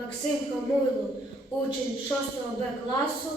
Максим Хамуйло, учень 6 Б класу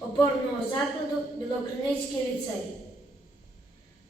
опорного закладу Білокриницький ліцей.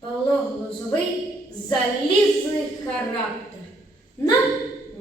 Павло Глозовий залізний характер. Нам,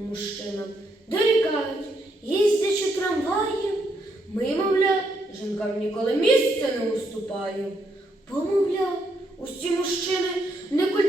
мужчинам, дорікають, їздячи трамваєм, ми, мовляв, жінкам ніколи місця не уступаємо. Помовляв, усі мужчини некультурні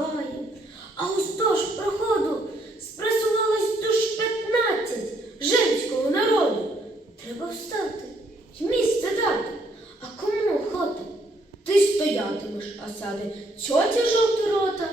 я а уздовж проходу спресувалось душ 15 женського народу. Треба встати, й місце дати. А кому охота? Ти стоятимеш, а сяде тьотя жовторота.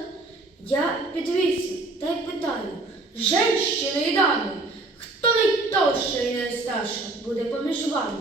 Я підвівся та й питаю, женщини і дами, хто найтовша і найстарша буде поміж вами?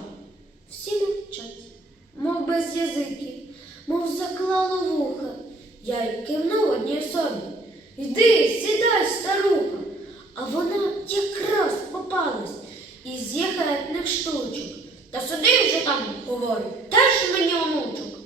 Всі мовчать, мов без язики, мов заклало вуха. Особі. Йди, сідай, старуха. А вона якраз попалась і із єхетних штучок. Та сиди вже там, говорить, теж мені онучок.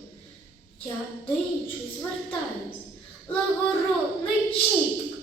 Я до іншої звертаюсь. Лагород, не чітко.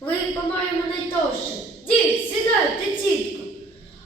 Ви, по-моєму, найтовше. Дід, сідайте, тітко.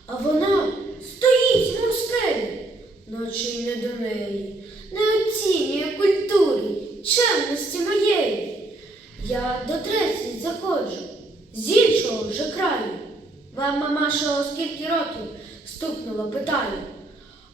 А вона стоїть мов скеля, наче й не до неї, не оцінює культури, чемності моєї. Я до тридцять заходжу, з іншого вже краю. Вам, мамаша, о скільки років? стукнула, питаю.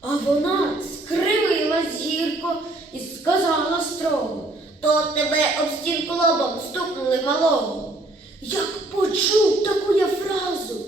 А вона скривилась гірко і сказала строго, то тебе об стінку лобом стукнули малого. Як почув таку я фразу,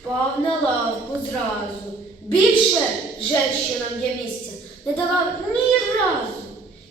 впав на лавку зразу. Більше женщинам я місця не давав ні разу.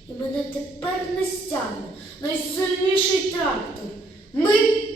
І мене тепер не стягне найсильніший трактор. Ми,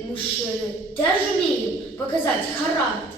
мужчини, теж вміємо показати характер.